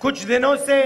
कुछ दिनों से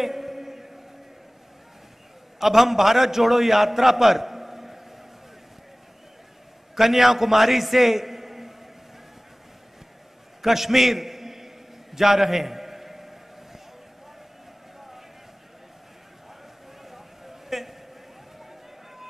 अब हम भारत जोड़ो यात्रा पर कन्याकुमारी से कश्मीर जा रहे हैं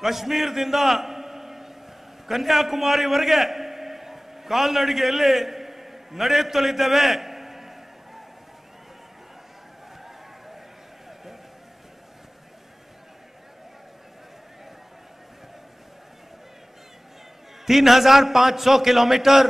ಕಾಶ್ಮೀರದಿಂದ ಕನ್ಯಾಕುಮಾರಿವರೆಗೆ ಕಾಲ್ನಡಿಗೆಯಲ್ಲಿ ನಡೆಯುತ್ತಲಿದ್ದೇವೆ तीन हजार पांच सौ किलोमीटर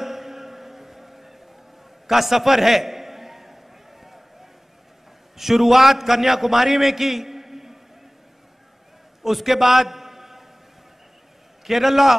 का सफर है शुरुआत कन्याकुमारी में की उसके बाद केरला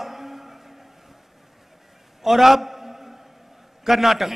और अब कर्नाटक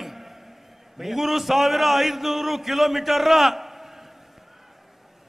ಮೂರು ಸಾವಿರ ಐದುನೂರು ಕಿಲೋಮೀಟರ್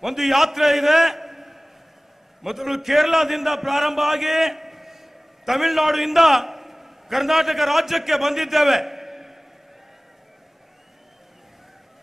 ಒಂದು ಯಾತ್ರೆ ಇದೆ ಮೊದಲು ಕೇರಳದಿಂದ ಪ್ರಾರಂಭ ಆಗಿ ತಮಿಳುನಾಡಿನಿಂದ ಕರ್ನಾಟಕ ರಾಜ್ಯಕ್ಕೆ ಬಂದಿದ್ದೇವೆ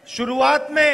शुरुआत में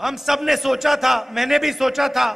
हम सब ने सोचा था मैंने भी सोचा था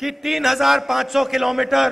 कि 3,500 किलोमीटर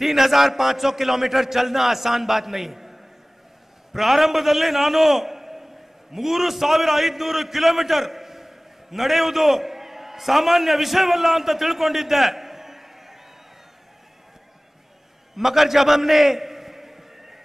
3,500 किलोमीटर चलना आसान बात नहीं है ಪ್ರಾರಂಭದಲ್ಲಿ ನಾನು ಮೂರು ಸಾವಿರ ಐದುನೂರು ಕಿಲೋಮೀಟರ್ ನಡೆಯುವುದು ಸಾಮಾನ್ಯ ವಿಷಯವಲ್ಲ ಅಂತ ತಿಳ್ಕೊಂಡಿದ್ದೆ मगर जब हमने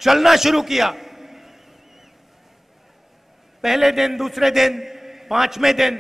चलना शुरू किया पहले दिन दूसरे दिन पांचवें दिन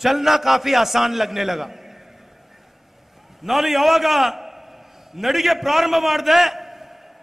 चलना काफी आसान लगने लगा ನಾನು ಯಾವಾಗ ನಡಿಗೆ ಪ್ರಾರಂಭ ಮಾಡಿದೆ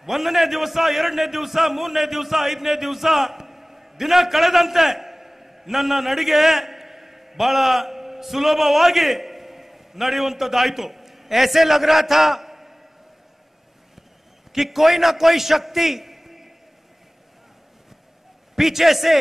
ಒಂದನೇ ದಿವಸ ಎರಡನೇ ದಿವಸ ಮೂರನೇ ದಿವಸ ಐದನೇ ದಿವಸ ದಿನ ಕಳೆದಂತೆ ನನ್ನ ನಡಿಗೆ ಬಹಳ ಸುಲಭವಾಗಿ ನಡೆಯುವಂಥದ್ದಾಯ್ತು ऐसे लग रहा था कि कोई ना कोई शक्ति पीछे से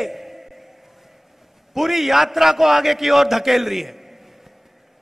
पूरी यात्रा को आगे की ओर धकेल रही है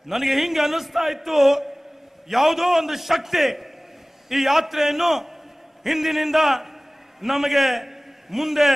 ನನಗೆ ಹಿಂಗೆ ಅನಿಸ್ತಾ ಇತ್ತು ಯಾವುದೋ ಒಂದು ಶಕ್ತಿ ಈ ಯಾತ್ರೆಯನ್ನು ಹಿಂದಿನಿಂದ ನಮಗೆ ಮುಂದೆ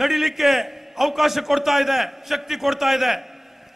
ನಡಿಲಿಕ್ಕೆ ಅವಕಾಶ ಕೊಡ್ತಾ ಇದೆ ಶಕ್ತಿ ಕೊಡ್ತಾ ಇದೆ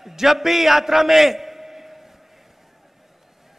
जब भी यात्रा में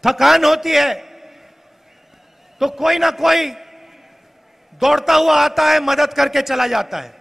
थकान होती है तो कोई ना कोई दौड़ता हुआ आता है मदद करके चला जाता है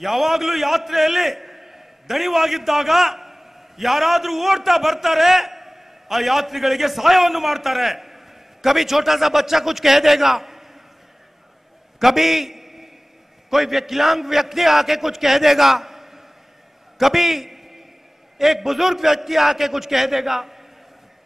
ಯಾವಾಗಲೂ ಯಾತ್ರೆಯಲ್ಲಿ ದಣಿವಾಗಿದ್ದಾಗ ಯಾರಾದ್ರೂ ಓಡ್ತಾ ಬರ್ತಾರೆ ಆ ಯಾತ್ರಿಗಳಿಗೆ ಸಹಾಯವನ್ನು ಮಾಡ್ತಾರೆ कभी छोटा सा बच्चा कुछ कह देगा कभी कोई विकलांग व्यक्ति आके कुछ कह देगा कभी एक बुजुर्ग व्यक्ति आके कुछ कह देगा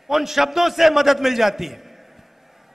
उन शब्दों से मदद मिल जाती है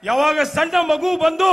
ಯಾವಾಗ ಸಣ್ಣ ಮಗು ಬಂದು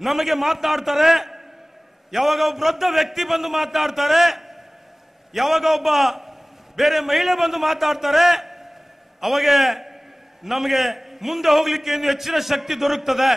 ನಮಗೆ ಮಾತನಾಡ್ತಾರೆ ಯಾವಾಗ ಒಬ್ಬ ವೃದ್ಧ ವ್ಯಕ್ತಿ ಬಂದು ಮಾತನಾಡ್ತಾರೆ ಯಾವಾಗ ಒಬ್ಬ ಬೇರೆ ಮಹಿಳೆ ಬಂದು ಮಾತಾಡ್ತಾರೆ ಅವಾಗ ನಮಗೆ ಮುಂದೆ ಹೋಗ್ಲಿಕ್ಕೆ ಇನ್ನು ಹೆಚ್ಚಿನ ಶಕ್ತಿ ದೊರಕ್ತದೆ